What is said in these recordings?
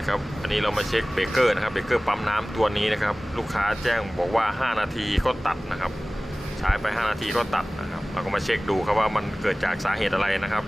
นะครับอันนี้เรามาเช็คเบรกเกอร์นะครับเบรกเกอร์ปั๊มน้ำตัวนี้นะครับ ลูกค้าแจ้งบอกว่า 5 นาทีก็ตัดนะครับใช้ไป 5 นาทีก็ตัดนะครับ เราก็มาเช็คดูครับว่ามันเกิดจากสาเหตุอะไรนะครับ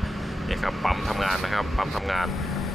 เนี่ยครับปั๊มทำงานนะครับปั๊มทำงาน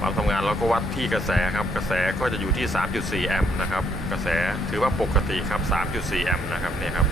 ปั๊มทำงานเราก็วัดที่กระแสครับกระแสก็จะอยู่ที่ 3.4 แอมป์นะครับกระแสถือว่าปกติครับ 3.4 แอมป์นะครับเนี่ยครับ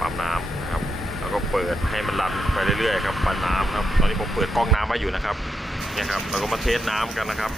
ปั๊มน้ำนะครับแล้วก็เปิดให้มันรันไปเรื่อยๆครับปั๊มน้ำครับตอนนี้ผมเปิดก๊อกน้ำไว้อยู่นะครับเนี่ยครับเราก็มาเทสน้ำกันนะครับ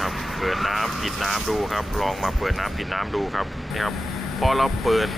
ครับเปิดน้ำปิดน้ำดูครับ ลองมาเปิดน้ำปิดน้ำดูครับนี่ครับพอเราเปิด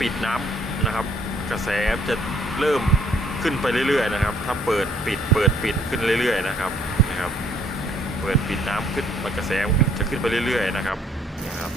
ปิดน้ำนะครับ กระแสจะเริ่มขึ้นไปเรื่อยๆนะครับ ถ้าเปิดปิดเปิดปิดขึ้นเรื่อย ๆนะครับนะครับ เปิดปิดน้ำขึ้นมันกระแสจะขึ้นไปเรื่อย ๆนะครับนี่ครับ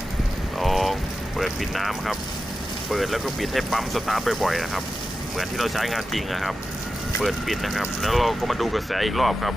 ลองเปิดปิดน้ำครับ เปิดแล้วก็ปิดให้ปั๊มสตาร์ทบ่อยๆนะครับ เหมือนที่เราใช้งานจริงนะครับ เปิดปิดนะครับ แล้วเราก็มาดูกระแสอีกรอบครับ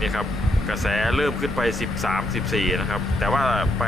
นี่ครับ กระแสเริ่มขึ้นไป 13 14 นะครับ แต่ว่าไป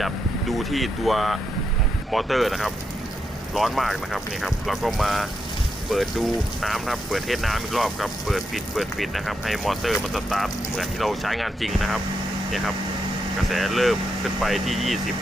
จับดูที่ตัวมอเตอร์นะครับ ร้อนมากนะครับนี่ครับ เราก็มาเปิดดูน้ำนะครับ เปิดเทสน้ำอีกรอบครับ เปิดปิด เปิดปิดนะครับ ให้มอเตอร์มันสตาร์ทเหมือนที่เราใช้งานจริงนะครับเนี่ยครับ กระแสเริ่มขึ้นไปที่ 20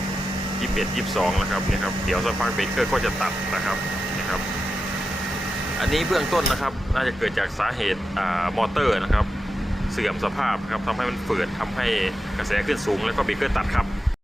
21 22แล้วครับเนี่ยครับเดี๋ยวสักพักเบรกเกอร์ก็จะตัดนะครับนี่ครับ อันนี้เบื้องต้นนะครับ น่าจะเกิดจากสาเหตุอ่ามอเตอร์นะครับ เสื่อมสภาพครับทำให้มันเฟื่อนทำให้กระแสขึ้นสูงแล้วก็เบรกเกอร์ตัดครับ